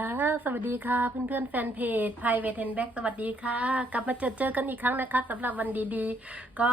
ค่ะ สวัสดีค่ะ เพื่อนๆแฟนเพจไพเวทเทนแบ็กสวัสดีค่ะ กลับมาเจอเจอกันอีกครั้งนะคะสำหรับวันดีๆ ก็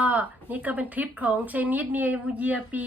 นี่ก็เป็นทริปของเชนิดเนียเยียปี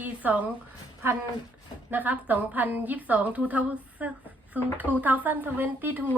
2000 นะครับ2022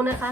2022 นะคะ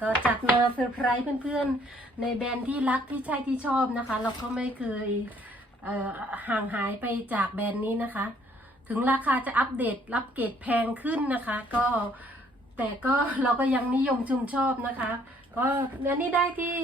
ก็จัดมาเซอร์ไพรส์เพื่อนๆ ในแบรนด์ที่รักที่ใช่ที่ชอบนะคะ เราก็ไม่เคยเห่างหายไปจากแบรนด์นี้นะคะ ถึงราคาจะอัปเดตรับเกรดแพงขึ้นนะคะ ก็ แต่ก็เราก็ยังนิยมชุมชอบนะคะ ก็เนื้อนี้ได้ที่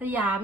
สยาม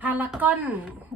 พารากอน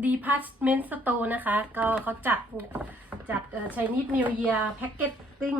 ดีพาร์ตเมนต์สโตร์นะคะ ก็เขาจัดจัดชนิดนิวเยียแพ็กเกจติ้ง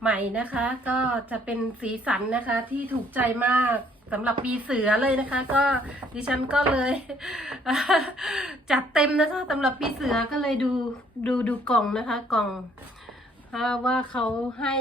ใหม่นะคะ ก็จะเป็นสีสันนะคะที่ถูกใจมากสำหรับปีเสือเลยนะคะ ก็ดิฉันก็เลย จัดเต็มนะคะสำหรับปีเสือก็เลยดูดูดูกล่องนะคะ กล่อง ว่าเขาให้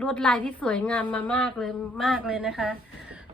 ลวดลายที่สวยงามมามากเลยมากเลยนะคะ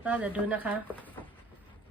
ก็เดี๋ยวดูนะคะ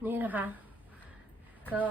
นี่นะคะ ก็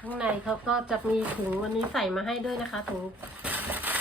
ข้างในเขาก็จะมีถุงวันนี้ใส่มาให้ด้วยนะคะถุง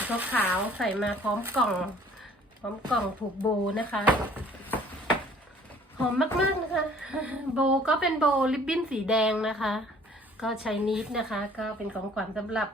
ถุงขาวใส่มาพร้อมกล่อง พร้อมกล่องผูกโบนะคะหอมมากๆนะคะ โบก็เป็นโบริบบิ้นสีแดงนะคะ ก็ใช้นิดนะคะ ก็เป็นของขวัญสำหรับ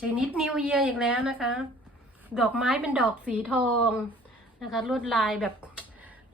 ชนิดนิวเยียอีกแล้วนะคะ ดอกไม้เป็นดอกสีทองนะคะลวดลายแบบ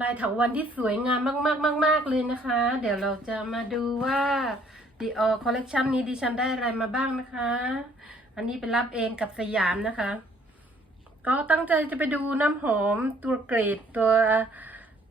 ลายถาวันที่สวยงามมากๆมากๆเลยนะคะ เดี๋ยวเราจะมาดูว่าดีออคอลเลกชันนี้ดิฉันได้อะไรมาบ้างนะคะ อันนี้เป็นรับเองกับสยามนะคะ ก็ตั้งใจจะไปดูน้ำหอมตัวเกรดตัว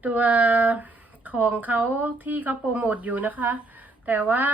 ตัวของเขาที่เขาโปรโมทอยู่นะคะ แต่ว่า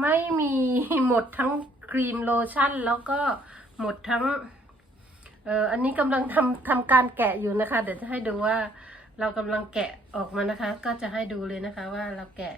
ไม่มีหมดทั้ง ครีมโลชั่น แล้วก็หมดทั้งเอออันนี้กำลังทำทำการแกะอยู่นะคะ เดี๋ยวจะให้ดูว่าเรากำลังแกะออกมานะคะ ก็จะให้ดูเลยนะคะว่าเราแกะ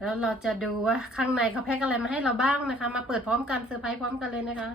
แล้วเราจะดูว่าข้างในเขาแพ็คอะไรมาให้เราบ้างนะคะ มาเปิดพร้อมกันเซอร์ไพรส์พร้อมกันเลยนะคะ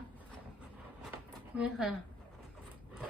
นี่ค่ะ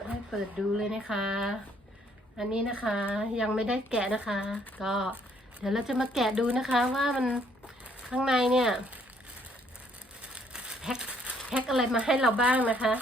ให้เปิดดูเลยนะคะ อันนี้นะคะยังไม่ได้แกะนะคะ ก็เดี๋ยวเราจะมาแกะดูนะคะว่ามันข้างในเนี่ย แพ็คแพ็คอะไรมาให้เราบ้างนะคะ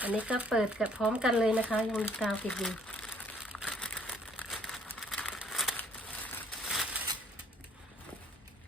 อันนี้ก็เปิดกับพร้อมกันเลยนะคะ ยังมีกาวติดอยู่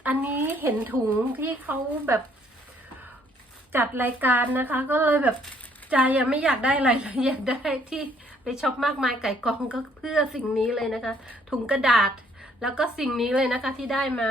อันนี้เห็นถุงที่เขาแบบจัดรายการนะคะ ก็เลยแบบใจยังไม่อยากได้อะไรเลยอยากได้ที่ไปช็อปมากมายไก่กองก็เพื่อสิ่งนี้เลยนะคะ ถุงกระดาษแล้วก็สิ่งนี้เลยนะคะที่ได้มา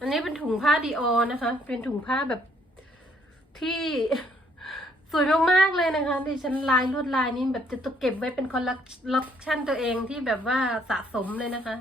อันนี้เป็นถุงผ้าดีออนะคะ เป็นถุงผ้าแบบ ที่สวยมากๆเลยนะคะดิฉันลายลวดลายนี้แบบจะตกเก็บไว้เป็นคอลเลกชันตัวเองที่แบบว่าสะสมเลยนะคะ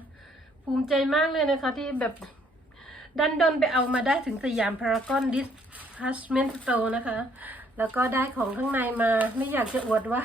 ภูมิใจมากเลยนะคะที่แบบดันดนไปเอามาได้ถึงสยามพารากอนดิสพัชเมนต์สโตร์นะคะ แล้วก็ได้ของข้างในมาไม่อยากจะอวดว่า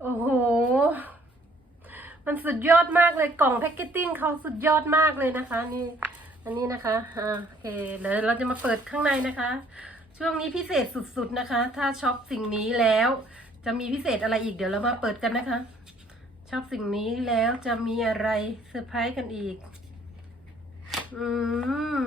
โอ้โห มันสุดยอดมากเลยกล่องแพ็กเกจติ้งเขาสุดยอดมากเลยนะคะ นี่ อันนี้นะคะอ่าโอเคเดี๋ยวเราจะมาเปิดข้างในนะคะ ช่วงนี้พิเศษสุดๆนะคะ ถ้าช็อปสิ่งนี้แล้วจะมีพิเศษอะไรอีกเดี๋ยวเรามาเปิดกันนะคะชอบสิ่งนี้แล้วจะมีอะไรเซอร์ไพรส์กันอีก อืม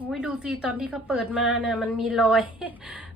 อุ้ยดูสิตอนที่เขาเปิดมานี่ยมันมีรอย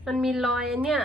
มันมีรอยเนี่ย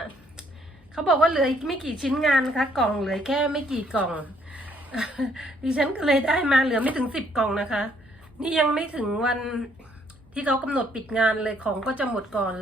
เขาบอกว่าเหลืออีกไม่กี่ชิ้นงานนะคะ กล่องเหลือแค่ไม่กี่กล่อง ดิฉันก็เลยได้มาเหลือไม่ถึงสิบกล่องนะคะ นี่ยังไม่ถึงวัน ที่เขากำหนดปิดงานเลยของก็จะหมดก่อน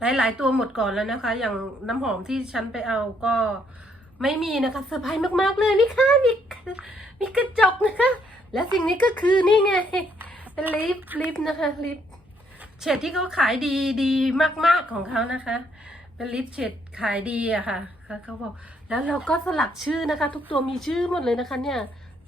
หลาย ๆ ตัวหมดก่อนแล้วนะคะ อย่างน้ำหอมที่ฉันไปเอาก็ไม่มีนะคะเซอร์ไพรส์มาก ๆ เลยนี่ค่ะมีมีกระจกนะคะ และสิ่งนี้ก็คือนี่ไงเป็นลิปลิปนะคะลิปเฉดที่เขาขายดีดีมาก ๆ ของเขานะคะ เป็นลิปเฉดขายดีอะค่ะค่ะเขาบอกแล้วเราก็สลักชื่อนะคะ ทุกตัวมีชื่อหมดเลยนะคะ เนี่ย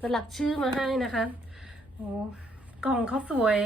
สลักชื่อมาให้นะคะโอ้กล่องเขาสวย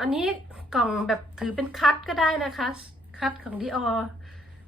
อันนี้กล่องแบบถือเป็นคัดก็ได้นะคะ คัดของดิออ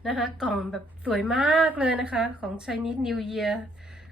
นะคะ กล่องแบบสวยมากเลยนะคะ ของ Chinese New Year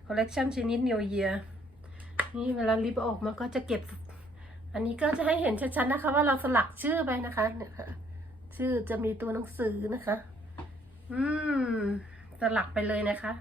Collection Chinese New Year นี่เวลาลิปออกมาก็จะเก็บ อันนี้ก็จะให้เห็นชัดๆนะคะ ว่าเราสลักชื่อไปนะคะเนี่ยค่ะชื่อจะมีตัวหนังสือนะคะ อืม สลักไปเลยนะคะ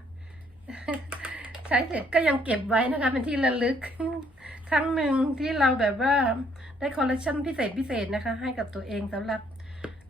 ใช้เสร็จก็ยังเก็บไว้นะคะ เป็นที่ระลึก ครั้งหนึ่งที่เราแบบว่าได้คอลเลคชันพิเศษพิเศษนะคะ ให้กับตัวเองสำหรับ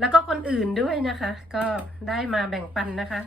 แล้วก็คนอื่นด้วยนะคะ ก็ได้มาแบ่งปันนะคะ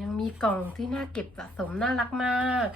ยังมีกล่องที่น่าเก็บสะสมน่ารักมาก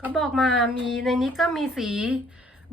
ก็บอกมามีในนี้ก็มีสี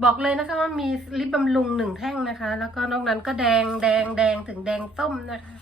บอกเลยนะคะว่ามีลิปบำรุงหนึ่งแท่งนะคะ แล้วก็นอกนั้นก็แดงแดงแดงถึงแดงส้มนะคะ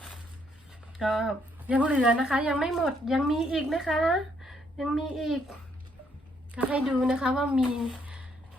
ก็ยังเหลือนะคะ ยังไม่หมดยังมีอีกนะคะ ยังมีอีกก็ให้ดูนะคะว่ามี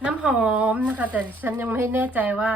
น้ำหอมนะคะ แต่ฉันยังไม่แน่ใจว่า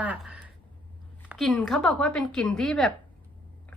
กลิ่นเขาบอกว่าเป็นกลิ่นที่แบบ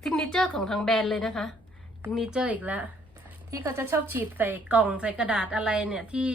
ซิกเนเจอร์ของทางแบรนด์เลยนะคะซิกเนเจอร์อีกแล้ว ที่เขาจะชอบฉีดใส่กล่องใส่กระดาษอะไรเนี่ยที่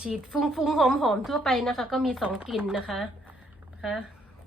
ฉีดฟุ้งๆหอมๆทั่วไปนะคะ ก็มีสองกลิ่นนะคะนะคะ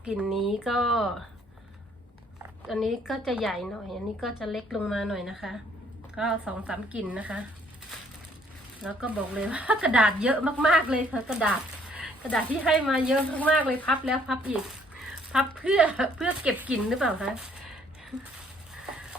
กลิ่นนี้ก็อันนี้ก็จะใหญ่หน่อย อันนี้ก็จะเล็กลงมาหน่อยนะคะ ก็สองสามกลิ่นนะคะ แล้วก็บอกเลยว่ากระดาษเยอะมากๆเลยค่ะกระดาษ กระดาษที่ให้มาเยอะมากๆเลยพับแล้วพับอีก พับเพื่อเพื่อเก็บกลิ่นหรือเปล่าคะ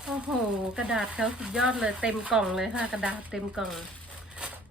โอ้โห กระดาษเขาสุดยอดเลยเต็มกล่องเลยค่ะ กระดาษเต็มกล่อง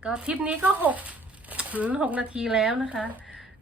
ก็ทริปนี้ก็หกถึงหกนาทีแล้วนะคะ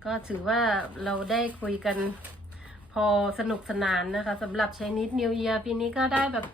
ก็ถือว่าเราได้คุยกันพอสนุกสนานนะคะสำหรับ Chinese New Year ปีนี้ก็ได้แบบ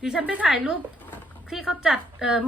ดิฉันไปถ่ายรูป ที่เขาจัด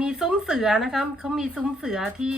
มีซุ้มเสือนะคะเขามีซุ้มเสือที่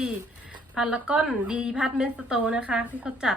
พารากอนดีพาร์ตเมนต์สโตร์นะคะ ที่เขาจัด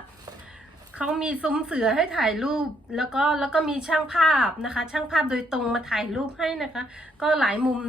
เขามีซุ้มเสือให้ถ่ายรูป แล้วก็แล้วก็มีช่างภาพนะคะ ช่างภาพโดยตรงมาถ่ายรูปให้นะคะ ก็หลายมุม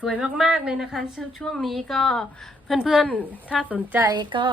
สวยมากๆเลยนะคะชช่วงนี้ก็เพื่อนๆถ้าสนใจก็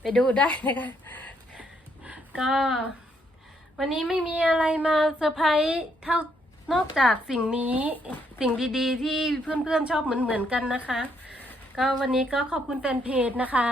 ไปดูได้นะคะ ก็ วันนี้ไม่มีอะไรมาเซอร์ไพรส์เท่า นอกจากสิ่งนี้สิ่งดีๆ ที่เพื่อนๆชอบเหมือนๆกันนะคะ ก็วันนี้ก็ขอบคุณแฟนเพจนะคะ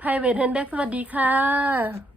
Private Handbag สวัสดีค่ะ